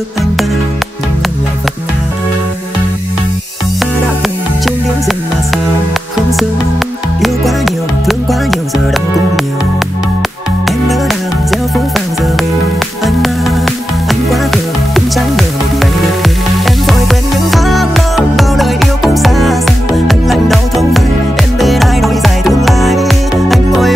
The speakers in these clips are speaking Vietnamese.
you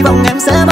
hy vọng em sẽ